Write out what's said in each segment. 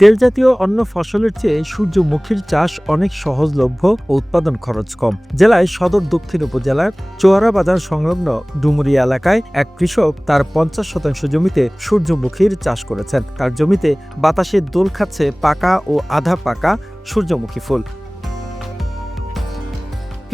তেল জাতীয় অন্য ফসলের চেয়ে সূর্যমুখীর চাষ অনেক সহজলভ্য ও উৎপাদন খরচ কম। জেলায় সদর দক্ষিণ উপজেলার চোয়ারা বাজার সংলগ্ন ডুমুরি এলাকায় এক কৃষক তার পঞ্চাশ শতাংশ জমিতে সূর্যমুখীর চাষ করেছেন। তার জমিতে বাতাসে দোল খাচ্ছে পাকা ও আধা পাকা সূর্যমুখী ফুল।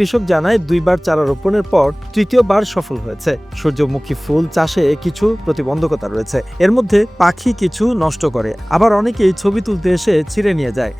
কৃষক জানায়, দুইবার চারা রোপণের পর তৃতীয়বার সফল হয়েছে। সূর্যমুখী ফুল চাষে কিছু প্রতিবন্ধকতা রয়েছে। এর মধ্যে পাখি কিছু নষ্ট করে। আবার অনেকেই ছবি তুলতে এসে ছিঁড়ে নিয়ে যায়।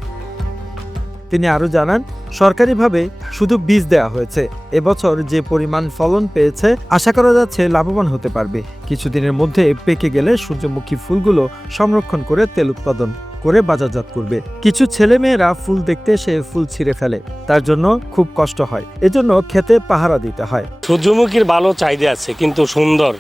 তিনি আরও জানান, সরকারিভাবে শুধু বীজ দেওয়া হয়েছে। এবছর যে পরিমাণ ফলন পেয়েছে, আশা করা যাচ্ছে লাভবান হতে পারবে। কিছুদিনের মধ্যে পেকে গেলে সূর্যমুখী ফুলগুলো সংরক্ষণ করে তেল উৎপাদন করে বাজারজাত করবে। কিছু ছেলেমেয়েরা ফুল দেখতে এসে ফুল ছিঁড়ে ফেলে। তার জন্য খুব কষ্ট হয়। এজন্য খেতে পাহারা দিতে হয়। সূর্যমুখীর ভালো চাহিদা আছে, কিন্তু সুন্দর।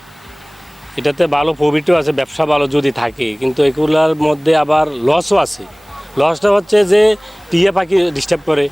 এটাতে ভালো প্রফিটও আছে, ব্যবসা ভালো যদি থাকে। কিন্তু এগুলার মধ্যে আবার লসও আছে। লসটা হচ্ছে যে টিয়া পাখি ডিস্টার্ব করে,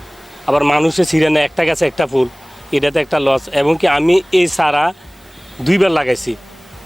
আবার মানুষে ছিঁড়ে নেয়। একটা গাছে একটা ফুল। এটাতে একটা লস এবং কি আমি এই সারা দুইবার লাগাইছি।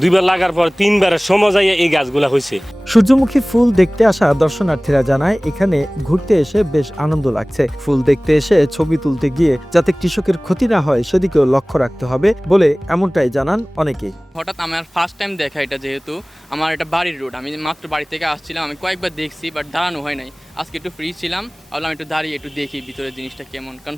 দুইবার লাগার পর তিনবার সময় যাইয়া এই গাছগুলা হয়েছে সূর্যমুখী ফুল দেখতে আসা দর্শনার্থীরা জানায়, এখানে ঘুরতে এসে বেশ আনন্দ লাগছে। ফুল দেখতে এসে ছবি তুলতে গিয়ে যাতে কৃষকের ক্ষতি না হয়, সেদিকেও লক্ষ্য রাখতে হবে বলে এমনটাই জানান অনেকেই। হঠাৎ আমার ফার্স্ট টাইম দেখা এটা যেহেতু, আমার এটা বাড়ির রোড আমি মাত্র বাড়ি থেকে আসছিলাম, আমি কয়েকবার দেখছি বাট দাঁড়ানো হয় নাই। আজকে একটু ফ্রি ছিলাম, ভাবলাম একটু দাঁড়িয়ে একটু দেখি ভিতরের জিনিসটা কেমন। কারণ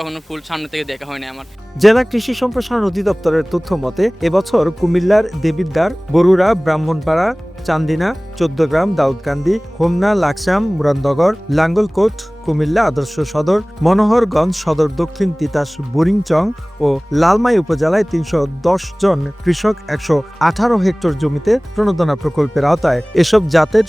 কখনো ফুল সামনে থেকে দেখা হয় না আমার। জেলা কৃষি সম্প্রসারণ অধিদপ্তরের তথ্য মতে এবছর কুমিল্লার দেবিদ্বার, বরুড়া, ব্রাহ্মণপাড়া চান্দিনা, চোদ্দগ্রাম, দাউদকান্দি, হোমনা, লাকসাম মুরান্দগর লাঙ্গলকোট, কুমিল্লা আদর্শ সদর, মনোহরগঞ্জ সদর, দক্ষিণ তিতাস, বুরিংচং ও লালমাই উপজেলায় তিনশো দশ জন কৃষক একশো আঠারো হেক্টর জমিতে প্রণোদনা প্রকল্পের আওতায় এসব জাতের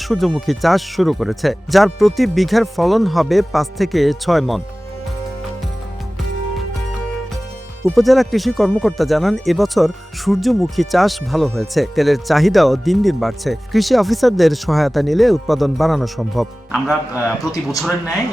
সূর্যমুখী চাষ শুরু করেছে, যার প্রতি বিঘার ফলন হবে পাঁচ থেকে ছয় মন। উপজেলা কৃষি কর্মকর্তা জানান, এবছর সূর্যমুখী চাষ ভালো হয়েছে। তেলের চাহিদাও দিন দিন বাড়ছে। কৃষি অফিসারদের সহায়তা নিলে উৎপাদন বাড়ানো সম্ভব। আমরা প্রতি বছরের ন্যায়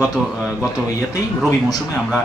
গত গত ইয়েতেই, রবি মৌসুমে আমরা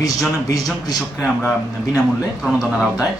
বিশ জন বিশ জন কৃষককে আমরা বিনামূল্যে প্রণোদনার আওতায়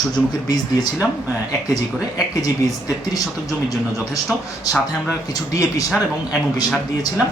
সূর্যমুখীর বীজ দিয়েছিলাম এক কেজি করে। এক কেজি বীজ তেত্রিশ শতক জমির জন্য যথেষ্ট। সাথে আমরা কিছু ডিএপি সার এবং এমওপি সার দিয়েছিলাম।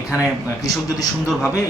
এখানে কৃষক যদি সুন্দরভাবে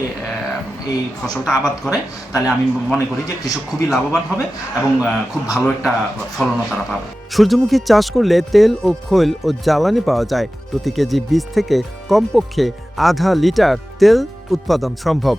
এই ফসলটা আবাদ করে, তাহলে আমি মনে করি যে কৃষক খুবই লাভবান হবে এবং খুব ভালো একটা ফলনও তারা পাবে। সূর্যমুখী চাষ করলে তেল ও খৈল ও জ্বালানি পাওয়া যায়। প্রতি কেজি বীজ থেকে কমপক্ষে আধা লিটার তেল উৎপাদন সম্ভব।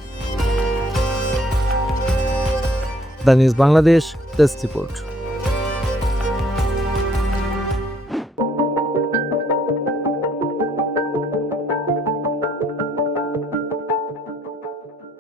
The news Bangladesh test report.